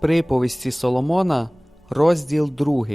Приповісті Соломона, розділ 2.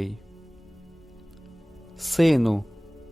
Сину,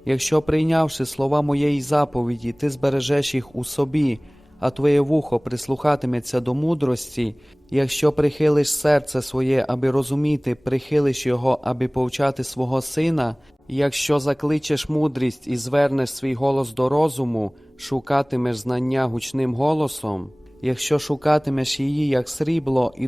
якщо прийнявши слова моєї заповіді, ти збережеш їх у собі, а твоє вухо прислухатиметься до мудрості, якщо прихилиш серце своє, аби розуміти, прихилиш його, аби повчати свого сина, якщо закличеш мудрість і звернеш свій голос до розуму, шукатимеш знання гучним голосом, якщо шукатимеш її, як срібло, і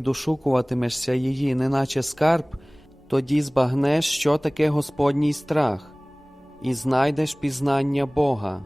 дошукуватимешся її, неначе скарб, тоді збагнеш, що таке Господній страх, і знайдеш пізнання Бога.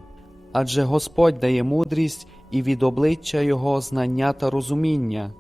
Адже Господь дає мудрість і від обличчя Його знання та розуміння,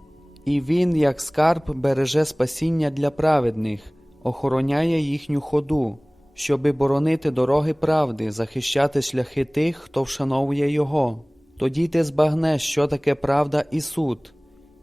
і Він, як скарб, береже спасіння для праведних, охороняє їхню ходу, щоби боронити дороги правди, захищати шляхи тих, хто вшановує Його. Тоді ти збагнеш, що таке правда і суд,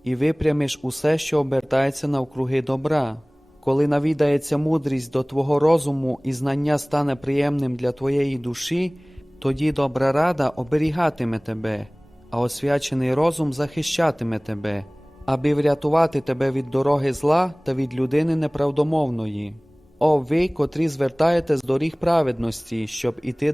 і випрямиш усе, що обертається навкруги добра. Коли навідається мудрість до твого розуму і знання стане приємним для твоєї душі, тоді добра рада оберігатиме тебе, а освячений розум захищатиме тебе, аби врятувати тебе від дороги зла та від людини неправдомовної. О ви, котрі звертаєте з доріг праведності, щоб іти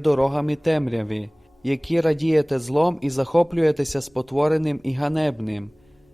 дорогами темряви, які радієте злом і захоплюєтеся спотвореним і ганебним,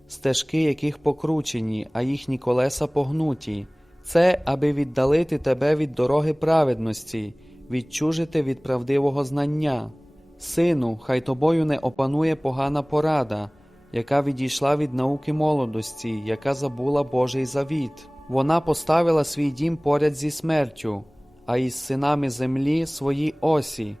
стежки яких покручені, а їхні колеса погнуті. Це, аби віддалити тебе від дороги праведності, відчужити від правдивого знання. Сину, хай тобою не опанує погана порада, яка відійшла від науки молодості, яка забула Божий завіт. Вона поставила свій дім поряд зі смертю, а із синами землі свої осі,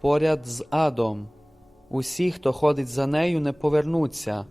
поряд з адом. Усі, хто ходить за нею, не повернуться,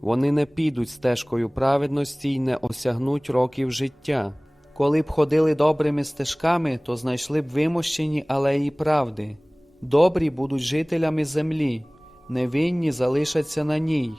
вони не підуть стежкою праведності й не осягнуть років життя. Коли б ходили добрими стежками, то знайшли б вимощені алеї правди. Добрі будуть жителями землі, невинні залишаться на ній,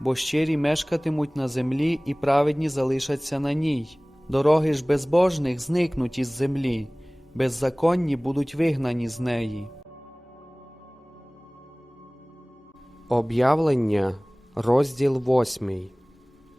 бо щирі мешкатимуть на землі і праведні залишаться на ній. Дороги ж безбожних зникнуть із землі, беззаконні будуть вигнані з неї. Об'явлення, розділ восьмий.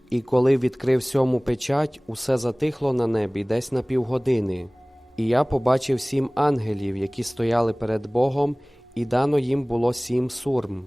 І коли відкрив сьому печать, усе затихло на небі десь на півгодини. І я побачив сім ангелів, які стояли перед Богом, і дано їм було сім сурм.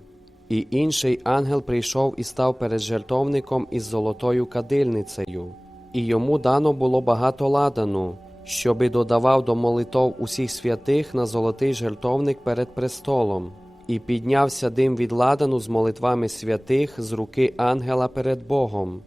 І інший ангел прийшов і став перед жертовником із золотою кадильницею, і йому дано було багато ладану, щоби додавав до молитов усіх святих на золотий жертовник перед престолом. І піднявся дим від ладану з молитвами святих з руки ангела перед Богом.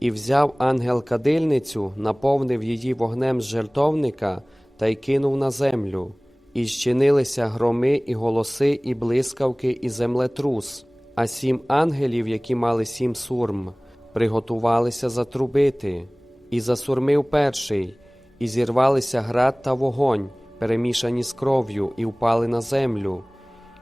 І взяв ангел кадильницю, наповнив її вогнем з жертовника та й кинув на землю. І зчинилися громи, і голоси, і блискавки, і землетрус. А сім ангелів, які мали сім сурм, приготувалися затрубити. І засурмив перший, і зірвалися град та вогонь, перемішані з кров'ю, і впали на землю.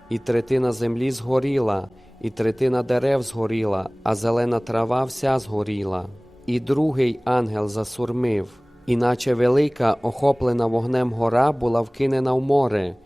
І третина землі згоріла, і третина дерев згоріла, а зелена трава вся згоріла. І другий ангел засурмив, іначе велика, охоплена вогнем гора була вкинена в море,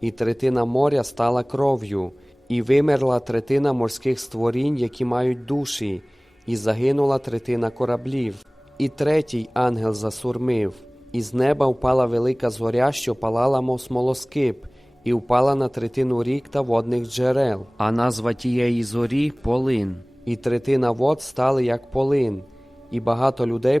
і третина моря стала кров'ю, і вимерла третина морських створінь, які мають душі, і загинула третина кораблів. І третій ангел засурмив, і з неба впала велика зоря, що палала, мов смолоскип, і впала на третину рік та водних джерел, а назва тієї зорі полин. І третина вод стали як полин, і багато людей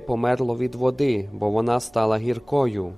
померло від води, бо вона стала гіркою.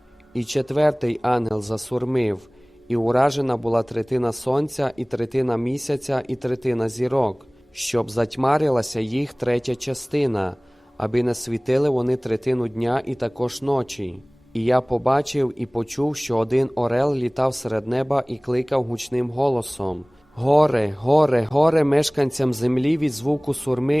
І четвертий ангел засурмив, і уражена була третина сонця, і третина місяця, і третина зірок, щоб затьмарилася їх третя частина, аби не світили вони третину дня і також ночі. І я побачив і почув, що один орел літав серед неба і кликав гучним голосом: Горе, горе, горе мешканцям землі від звуку сурми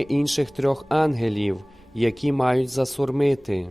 інших трьох ангелів, які мають засурмити.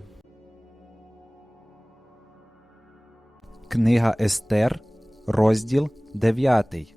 Книга Естер, розділ 9.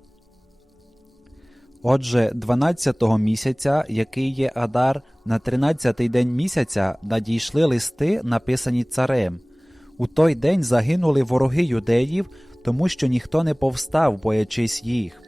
Отже, 12-го місяця, який є Адар, на 13-й день місяця надійшли листи, написані царем. У той день загинули вороги юдеїв, тому що ніхто не повстав, боячись їх.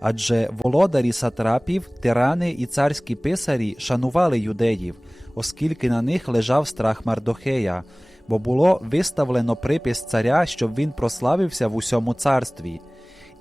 Адже володарі сатрапів, тирани і царські писарі шанували юдеїв, оскільки на них лежав страх Мардохея, бо було виставлено припис царя, щоб він прославився в усьому царстві.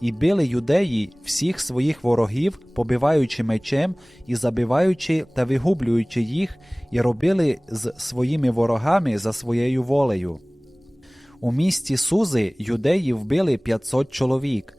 І били юдеї всіх своїх ворогів, побиваючи мечем і забиваючи та вигублюючи їх, і робили з своїми ворогами за своєю волею. У місті Сузи юдеї вбили 500 чоловік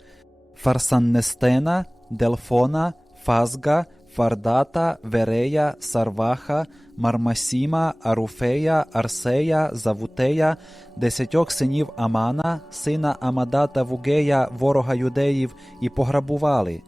Фарсаннестена, Делфона, Фазга, Фардата, Верея, Сарваха, Мармасіма, Аруфея, Арсея, Завутея, десятьох синів Амана, сина Амадата Вугея, ворога юдеїв, і пограбували.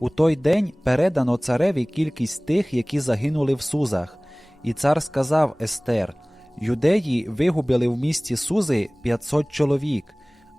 У той день передано цареві кількість тих, які загинули в Сузах. І цар сказав Естер: Юдеї вигубили в місті Сузи 500 чоловік,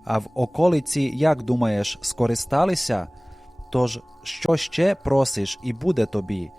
а в околиці, як думаєш, скористалися? Тож, що ще просиш, і буде тобі?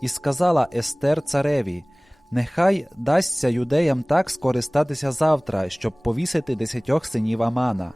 І сказала Естер цареві: Нехай дасться юдеям так скористатися завтра, щоб повісити десятьох синів Амана.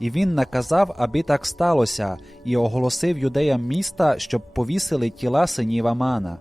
І він наказав, аби так сталося, і оголосив юдеям міста, щоб повісили тіла синів Амана.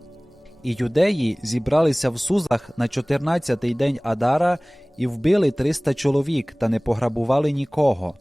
І юдеї зібралися в Сузах на 14-й день Адара і вбили 300 чоловік та не пограбували нікого.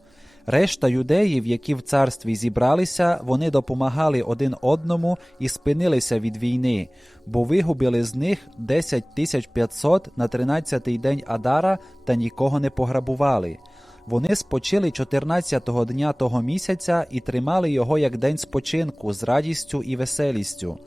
Решта юдеїв, які в царстві зібралися, вони допомагали один одному і спинилися від війни, бо вигубили з них 10 тисяч 500 на 13-й день Адара та нікого не пограбували. Вони спочили 14-го дня того місяця і тримали його як день спочинку з радістю і веселістю.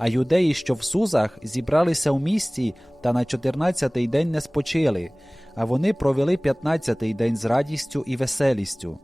А юдеї, що в Сузах, зібралися в місті та на 14-й день не спочили, а вони провели 15-й день з радістю і веселістю.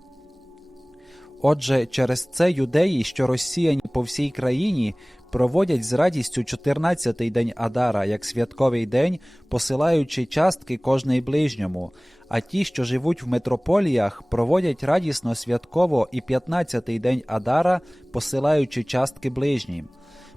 Отже, через це юдеї, що розсіяні по всій країні, проводять з радістю 14-й день Адара як святковий день, посилаючи частки кожний ближньому, а ті, що живуть в метрополіях, проводять радісно святково і 15-й день Адара, посилаючи частки ближнім.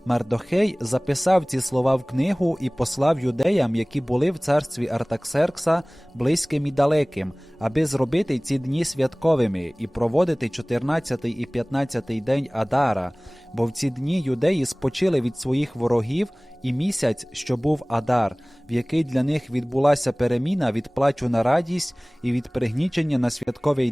Мардохей записав ці слова в книгу і послав юдеям, які були в царстві Артаксеркса, близьким і далеким, аби зробити ці дні святковими і проводити 14 і 15 день Адара, бо в ці дні юдеї спочили від своїх ворогів і місяць, що був Адар, в який для них відбулася переміна від плачу на радість і від пригнічення на святковий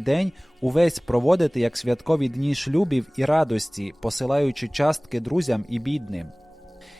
день, увесь проводити як святкові дні шлюбів і радості, посилаючи частки друзям і бідним.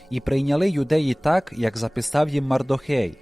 І прийняли юдеї так, як записав їм Мардохей.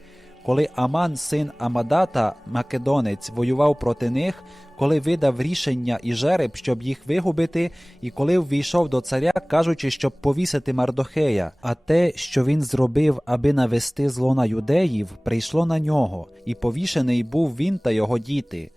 Коли Аман, син Амадата, Македонець, воював проти них, коли видав рішення і жереб, щоб їх вигубити, і коли ввійшов до царя, кажучи, щоб повісити Мардохея, а те, що він зробив, аби навести зло на юдеїв, прийшло на нього, і повішений був він та його діти.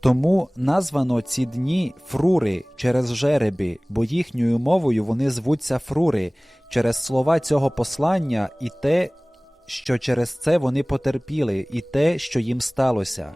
Тому названо ці дні фрури через жереби, бо їхньою мовою вони звуться фрури через слова цього послання і те, що через це вони потерпіли, і те, що їм сталося.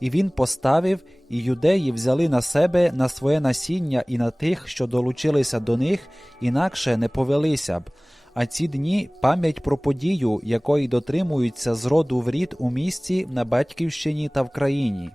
І він поставив, і юдеї взяли на себе на своє насіння і на тих, що долучилися до них, інакше не повелися б. А ці дні пам'ять про подію, якої дотримуються з роду в рід у місті, на батьківщині та в країні.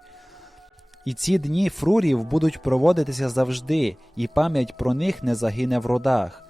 І ці дні фрурів будуть проводитися завжди, і пам'ять про них не загине в родах.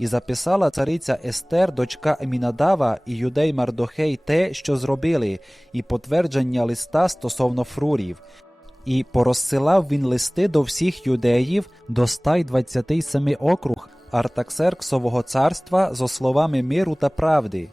І записала цариця Естер, дочка Емінадава, і юдей Мардохей те, що зробили, і потвердження листа стосовно фрурів. І порозсилав він листи до всіх юдеїв до 127 округ Артаксерксового царства зо словами миру та правди.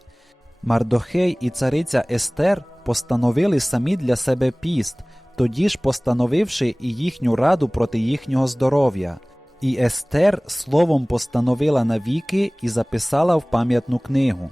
Мардохей і цариця Естер постановили самі для себе піст, тоді ж постановивши і їхню раду проти їхнього здоров'я. І Естер словом постановила навіки і записала в пам'ятну книгу.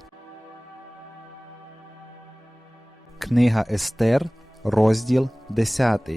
Книга Естер, розділ 10.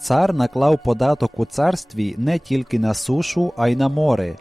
Цар наклав податок у царстві не тільки на сушу, а й на море.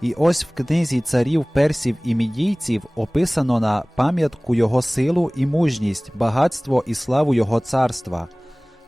І ось в книзі царів персів і мідійців описано на пам'ятку його силу і мужність, багатство і славу його царства.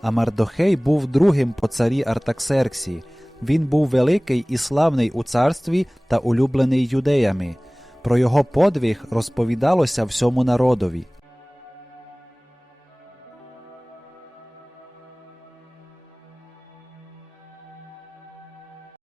А Мардохей був другим по царі Артаксерксі. Він був великий і славний у царстві та улюблений юдеями. Про його подвиг розповідалося всьому народові.